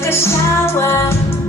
took a shower,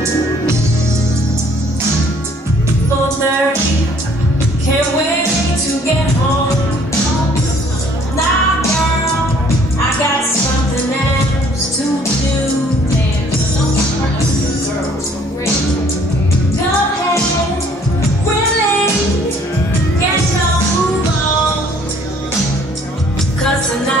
tonight.